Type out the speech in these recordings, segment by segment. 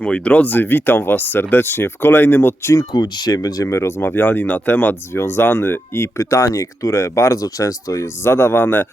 Moi drodzy, witam Was serdecznie w kolejnym odcinku. Dzisiaj będziemy rozmawiali na temat związany i pytanie, które bardzo często jest zadawane.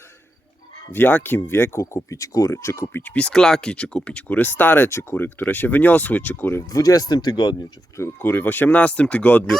W jakim wieku kupić kury? Czy kupić pisklaki, czy kupić kury stare, czy kury, które się wyniosły, czy kury w 20 tygodniu, czy kury w 18 tygodniu?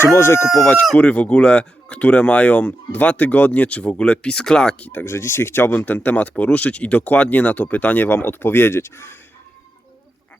Czy może kupować kury w ogóle, które mają dwa tygodnie, czy w ogóle pisklaki? Także dzisiaj chciałbym ten temat poruszyć i dokładnie na to pytanie Wam odpowiedzieć.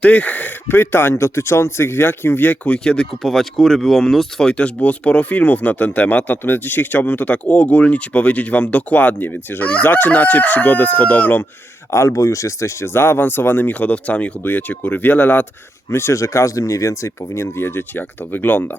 Tych pytań dotyczących w jakim wieku i kiedy kupować kury było mnóstwo i też było sporo filmów na ten temat. Natomiast dzisiaj chciałbym to tak uogólnić i powiedzieć Wam dokładnie. Więc jeżeli zaczynacie przygodę z hodowlą, albo już jesteście zaawansowanymi hodowcami, hodujecie kury wiele lat, myślę, że każdy mniej więcej powinien wiedzieć, jak to wygląda.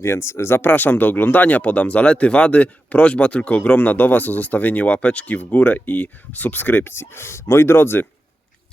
Więc zapraszam do oglądania, podam zalety, wady. Prośba tylko ogromna do Was o zostawienie łapeczki w górę i subskrypcji. Moi drodzy,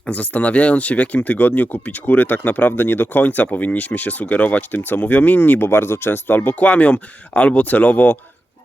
Zastanawiając się, w jakim tygodniu kupić kury, tak naprawdę nie do końca powinniśmy się sugerować tym, co mówią inni, bo bardzo często albo kłamią, albo celowo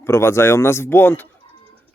prowadzają nas w błąd,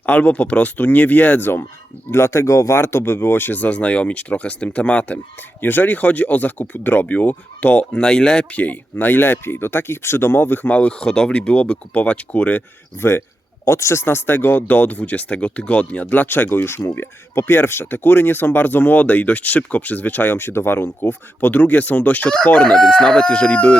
albo po prostu nie wiedzą. Dlatego warto by było się zaznajomić trochę z tym tematem. Jeżeli chodzi o zakup drobiu, to najlepiej, najlepiej do takich przydomowych małych hodowli byłoby kupować kury w od 16 do 20 tygodnia. Dlaczego już mówię? Po pierwsze, te kury nie są bardzo młode i dość szybko przyzwyczają się do warunków. Po drugie, są dość odporne, więc nawet jeżeli były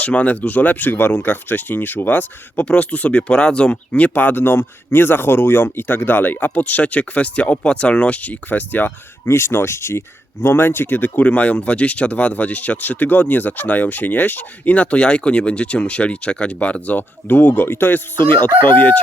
trzymane w dużo lepszych warunkach wcześniej niż u Was, po prostu sobie poradzą, nie padną, nie zachorują i tak dalej. A po trzecie, kwestia opłacalności i kwestia nieśności. W momencie, kiedy kury mają 22-23 tygodnie, zaczynają się nieść i na to jajko nie będziecie musieli czekać bardzo długo. I to jest w sumie odpowiedź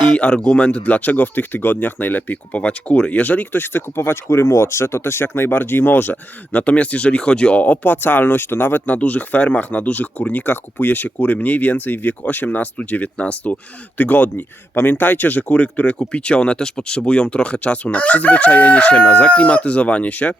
i argument, dlaczego w tych tygodniach najlepiej kupować kury. Jeżeli ktoś chce kupować kury młodsze, to też jak najbardziej może. Natomiast jeżeli chodzi o opłacalność, to nawet na dużych fermach, na dużych kurnikach kupuje się kury mniej więcej w wieku 18-19 tygodni. Pamiętajcie, że kury, które kupicie, one też potrzebują trochę czasu na przyzwyczajenie się, na zaklimatyzowanie się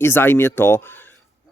i zajmie to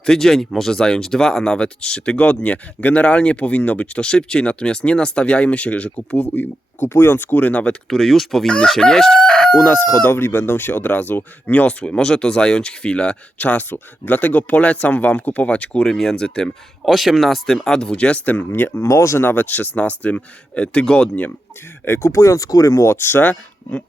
tydzień, może zająć dwa, a nawet trzy tygodnie. Generalnie powinno być to szybciej, natomiast nie nastawiajmy się, że kupu, kupując kury, nawet które już powinny się nieść, u nas w hodowli będą się od razu niosły. Może to zająć chwilę czasu. Dlatego polecam Wam kupować kury między tym 18 a 20, nie, może nawet 16 e, tygodniem. E, Kupując kury młodsze,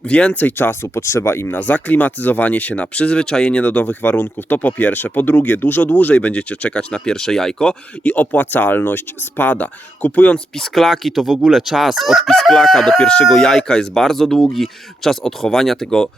więcej czasu potrzeba im na zaklimatyzowanie się, na przyzwyczajenie do nowych warunków. To po pierwsze. Po drugie, dużo dłużej będziecie czekać na pierwsze jajko i opłacalność spada. Kupując pisklaki, to w ogóle czas od pisklaka do pierwszego jajka jest bardzo długi. Czas odchowania tego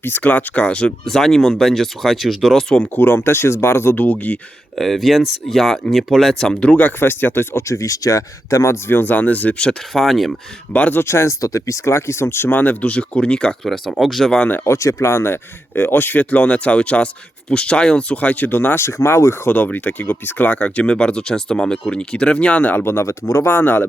pisklaczka, że zanim on będzie, słuchajcie, już dorosłą kurą, też jest bardzo długi, e, więc ja nie polecam. Druga kwestia to jest oczywiście temat związany z przetrwaniem. Bardzo często te pisklaki są trzymane w dużych kurnikach, które są ogrzewane, ocieplane, e, oświetlone cały czas. Wpuszczając, słuchajcie, do naszych małych hodowli takiego pisklaka, gdzie my bardzo często mamy kurniki drewniane albo nawet murowane, ale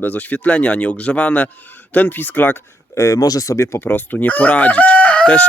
bez oświetlenia, nieogrzewane, ten pisklak e, może sobie po prostu nie poradzić. Też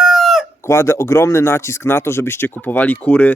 kładę ogromny nacisk na to, żebyście kupowali kury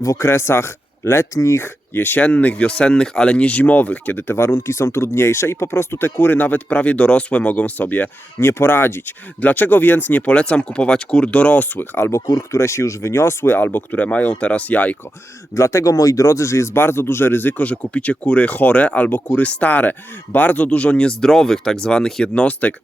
w okresach letnich, jesiennych, wiosennych, ale nie zimowych, kiedy te warunki są trudniejsze i po prostu te kury, nawet prawie dorosłe, mogą sobie nie poradzić. Dlaczego więc nie polecam kupować kur dorosłych, albo kur, które się już wyniosły, albo które mają teraz jajko? Dlatego, moi drodzy, że jest bardzo duże ryzyko, że kupicie kury chore albo kury stare. Bardzo dużo niezdrowych, tak zwanych jednostek,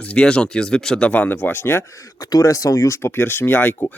zwierząt jest wyprzedawane właśnie, które są już po pierwszym jajku.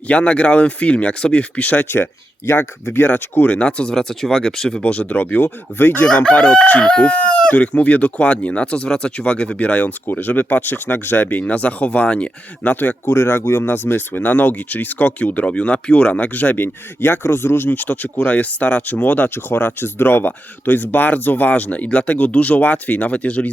Ja nagrałem film, jak sobie wpiszecie, jak wybierać kury, na co zwracać uwagę przy wyborze drobiu, wyjdzie Wam parę odcinków, w których mówię dokładnie, na co zwracać uwagę wybierając kury, żeby patrzeć na grzebień, na zachowanie, na to jak kury reagują na zmysły, na nogi, czyli skoki u drobiu, na pióra, na grzebień, jak rozróżnić to, czy kura jest stara, czy młoda, czy chora, czy zdrowa. To jest bardzo ważne i dlatego dużo łatwiej, nawet jeżeli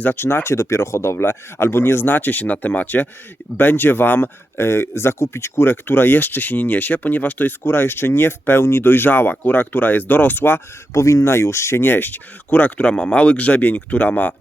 zaczynacie dopiero hodowlę albo nie znacie się na temacie, będzie Wam e, zakupić kurę, która jeszcze się nie niesie, ponieważ to jest kura jeszcze nie w pełni dojrzała. Kura, która jest dorosła, powinna już się nieść. Kura, która ma mały grzebień, która ma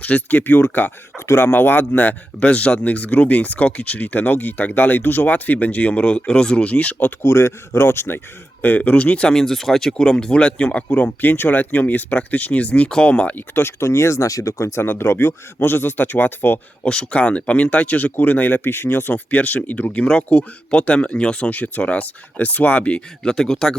wszystkie piórka, która ma ładne, bez żadnych zgrubień, skoki, czyli te nogi i tak dalej, dużo łatwiej będzie ją ro- rozróżnić od kury rocznej. Y, Różnica między, słuchajcie, kurą dwuletnią a kurą pięcioletnią jest praktycznie znikoma i ktoś, kto nie zna się do końca na drobiu, może zostać łatwo oszukany. Pamiętajcie, że kury najlepiej się niosą w pierwszym i drugim roku, potem niosą się coraz e, słabiej. Dlatego tak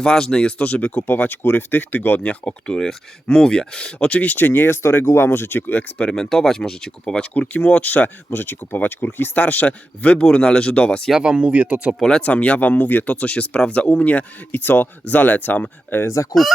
ważne jest to, żeby kupować kury w tych tygodniach, o których mówię. Oczywiście nie jest to reguła, możecie eksperymentować, możecie kupować kurki młodsze, możecie kupować kurki starsze. Wybór należy do Was. Ja Wam mówię to, co polecam, ja Wam mówię to, co się sprawdza u mnie i co zalecam e, zakupić.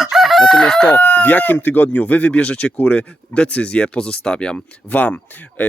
Natomiast to, w jakim tygodniu Wy wybierzecie kury, decyzję pozostawiam Wam. E,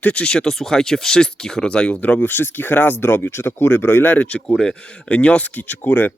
Tyczy się to, słuchajcie, wszystkich rodzajów drobiu, wszystkich ras drobiu, czy to kury brojlery, czy kury nioski, czy kury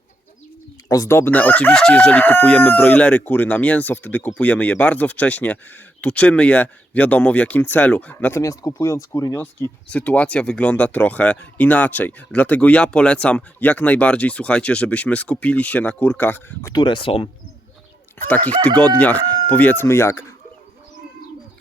ozdobne. Oczywiście, jeżeli kupujemy brojlery, kury na mięso, wtedy kupujemy je bardzo wcześnie, tuczymy je, wiadomo w jakim celu. Natomiast kupując kury nioski, sytuacja wygląda trochę inaczej. Dlatego ja polecam jak najbardziej, słuchajcie, żebyśmy skupili się na kurkach, które są w takich tygodniach, powiedzmy jak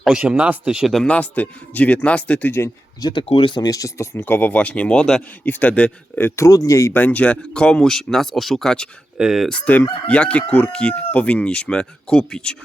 18, 17, 19 tydzień, gdzie te kury są jeszcze stosunkowo właśnie młode i wtedy y, trudniej będzie komuś nas oszukać y, z tym, jakie kurki powinniśmy kupić.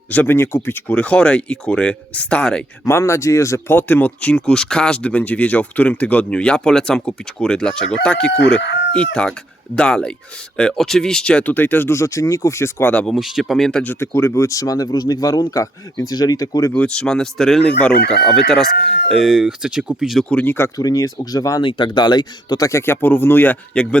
Żeby nie kupić kury chorej i kury starej. Mam nadzieję, że po tym odcinku już każdy będzie wiedział, w którym tygodniu ja polecam kupić kury, dlaczego takie kury i tak dalej. E, oczywiście tutaj też dużo czynników się składa, bo musicie pamiętać, że te kury były trzymane w różnych warunkach, więc jeżeli te kury były trzymane w sterylnych warunkach, a wy teraz e, chcecie kupić do kurnika, który nie jest ogrzewany i tak dalej, to tak jak ja porównuję, jakby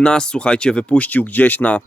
nas, słuchajcie, wypuścił gdzieś na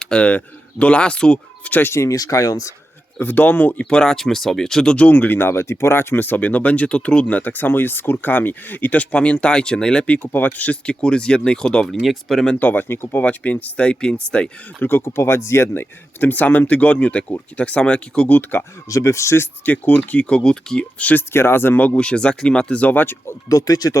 e, do lasu, wcześniej mieszkając w domu i poradźmy sobie, czy do dżungli nawet i poradźmy sobie, no będzie to trudne, tak samo jest z kurkami. I też pamiętajcie, najlepiej kupować wszystkie kury z jednej hodowli, nie eksperymentować, nie kupować 5 z tej, 5 z tej, tylko kupować z jednej, w tym samym tygodniu te kurki, tak samo jak i kogutka, żeby wszystkie kurki i kogutki wszystkie razem mogły się zaklimatyzować, dotyczy to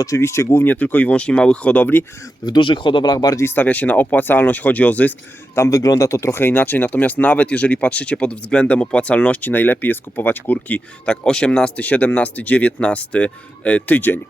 oczywiście głównie tylko i wyłącznie małych hodowli, w dużych hodowlach bardziej stawia się na opłacalność, chodzi o zysk, tam wygląda to trochę inaczej, natomiast nawet jeżeli patrzycie pod względem opłacalności, najlepiej jest kupować kurki tak 18, 17, 19 e, tydzień.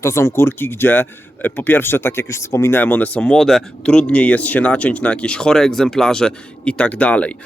To są kurki, gdzie e, po pierwsze, tak jak już wspominałem, one są młode, trudniej jest się naciąć na jakieś chore egzemplarze i tak dalej.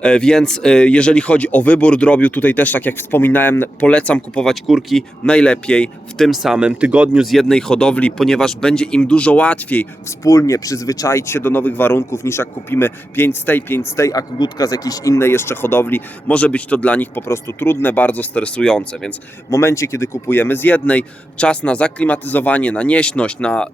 E, Więc e, jeżeli chodzi o wybór drobiu, tutaj też tak jak wspominałem, polecam kupować kurki najlepiej w tym samym tygodniu z jednej hodowli, ponieważ będzie im dużo łatwiej wspólnie przyzwyczaić się do nowych warunków niż jak kupimy 5 z tej, 5 z tej, a kogutka z jakiejś innej jeszcze hodowli. Może być to dla nich po prostu trudne, bardzo stresujące, więc w momencie, kiedy kupujemy z jednej, czas na zaklimatyzowanie, na nieśność, na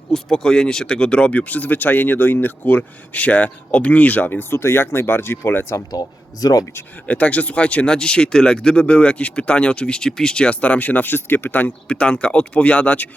uspokojenie się tego drobiu, przyzwyczajenie do innych kur się obniża, więc tutaj jak najbardziej polecam to zrobić. E, Także słuchajcie, na dzisiaj tyle. Gdyby były jakieś pytania, oczywiście piszcie, ja staram się na wszystkie pytań, pytanka odpowiadać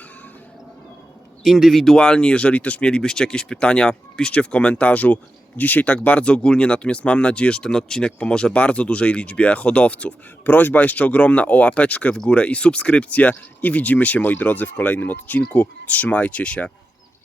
indywidualnie, jeżeli też mielibyście jakieś pytania, piszcie w komentarzu. Dzisiaj tak bardzo ogólnie, natomiast mam nadzieję, że ten odcinek pomoże bardzo dużej liczbie hodowców. Prośba jeszcze ogromna o łapeczkę w górę i subskrypcję i widzimy się moi drodzy w kolejnym odcinku. Trzymajcie się.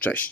Cześć.